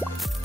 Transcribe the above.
you